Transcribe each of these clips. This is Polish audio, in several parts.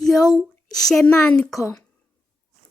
Yo, siemanko,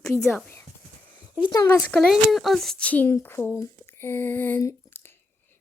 widzowie. Witam Was w kolejnym odcinku.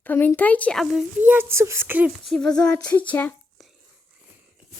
Pamiętajcie, aby wbijać subskrypcji, bo zobaczycie,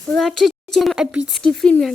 bo zobaczycie epicki film. Jak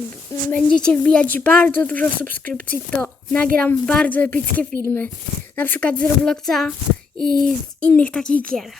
będziecie wbijać bardzo dużo subskrypcji, to nagram bardzo epickie filmy. Na przykład z Robloxa i z innych takich gier.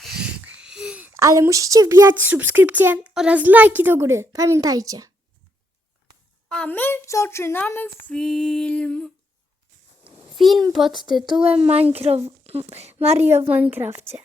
Ale musicie wbijać subskrypcje oraz lajki do góry. Pamiętajcie. A my zaczynamy film. Film pod tytułem Minecraft, Mario w Minecrafcie.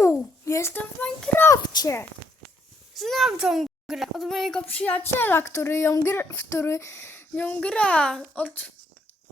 Uuu, jestem w Minecrafcie. Znam tą grę od mojego przyjaciela, który ją, gr, który ją gra. Od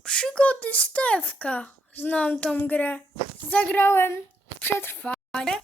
przygody Stewka znam tą grę. Zagrałem w przetrwanie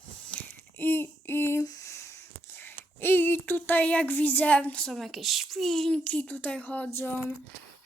i, i i tutaj jak widzę są jakieś świnki tutaj chodzą.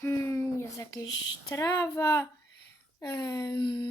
Hmm, jest jakieś trawa.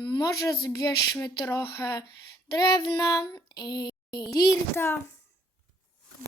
Może zbierzmy trochę drewna i, i dirta.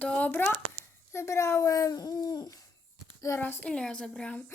Dobra, zebrałem. Zaraz, ile ja zebrałem?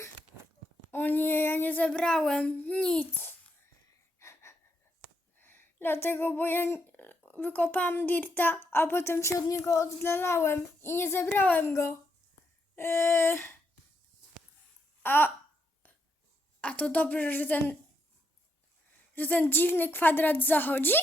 O nie, ja nie zebrałem nic. Dlatego, bo ja wykopałam dirta, a potem się od niego oddalałem i nie zebrałem go. Yy, a, a to dobrze, że ten, że ten dziwny kwadrat zachodzi?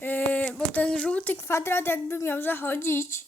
Yy, bo ten żółty kwadrat jakby miał zachodzić.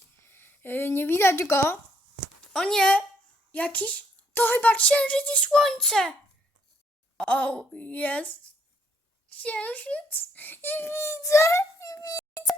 Yy, nie widać go. O nie, jakiś, to chyba księżyc i słońce. O, jest księżyc i widzę, i widzę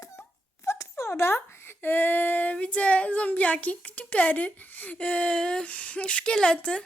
potwora. Yy, widzę zombiaki, creepery, yy, szkielety.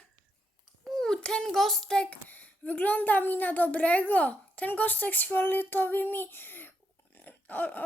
Uuu, ten gostek wygląda mi na dobrego. Ten gostek z fioletowymi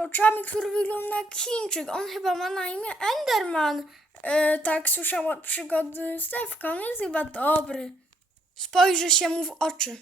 oczami, który wygląda jak Chińczyk. On chyba ma na imię Enderman. Yy, tak słyszałam od przygody Stewka. On jest chyba dobry. Spojrzy się mu w oczy.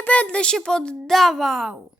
Nie będę się poddawał.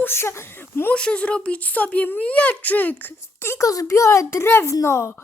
Muszę, muszę zrobić sobie mieczyk. Tylko zbiorę drewno.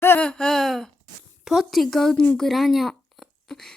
He, he. Po tygodniu grania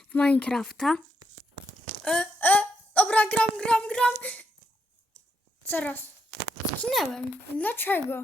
w Minecrafta. E, e, dobra, gram, gram, gram. Zaraz. Zginęłem. Dlaczego?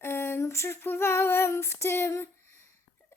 E, no przecież pływałem w tym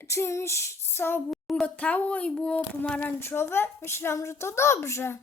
czymś, co bulgotało i było pomarańczowe. Myślałam, że to dobrze.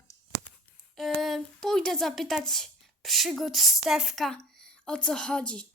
Pójdę zapytać przygód Stewka, o co chodzi.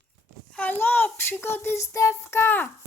Halo, przygody Stewka!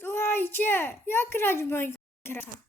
Słuchajcie, jak grać w Minecrafta?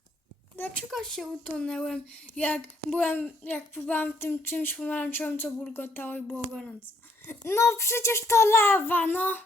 Dlaczego się utonęłem, jak byłem, jak pływałam tym czymś pomarańczowym, co bulgotało i było gorąco? No przecież to lawa, no!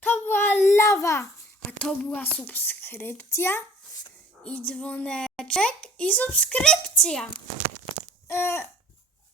To była lawa, a to była subskrypcja i dzwoneczek i subskrypcja. E,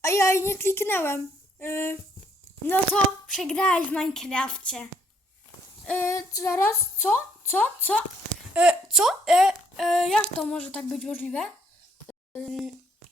a ja nie kliknęłem. E, no to przegrałeś w Minecrafcie. E, zaraz, co? Co? Co? Co? Jak to może tak być możliwe?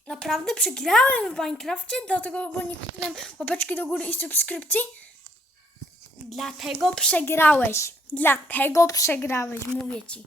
Naprawdę przegrałem w Minecrafcie, dlatego bo nie kliknąłem łapeczki do góry i subskrypcji? Dlatego przegrałeś. Dlatego przegrałeś, mówię ci.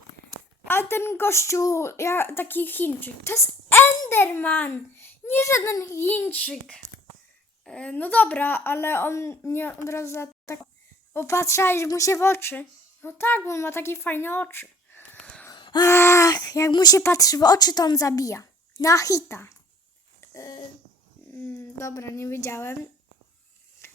A ten gościu, ja, taki Chińczyk, to jest Enderman, nie żaden Chińczyk. E, No dobra, ale on nie od razu tak. Popatrzałeś mu się w oczy. No tak, bo on ma takie fajne oczy. Ach, jak mu się patrzy w oczy, to on zabija. Na hita. E, mm, dobra, nie wiedziałem.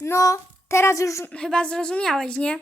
No, teraz już chyba zrozumiałeś, nie?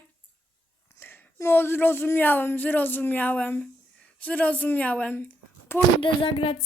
No, zrozumiałem, zrozumiałem. Zrozumiałem. Pójdę zagrać.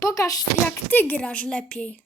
Pokaż, jak ty grasz lepiej.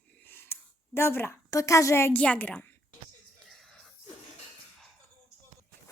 Dobra, pokażę, jak ja gram.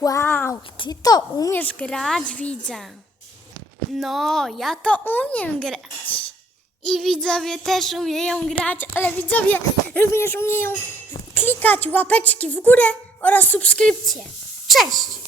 Wow, ty to umiesz grać, widzę. No, ja to umiem grać. I widzowie też umieją grać, ale widzowie również umieją klikać łapeczki w górę oraz subskrypcje. Cześć!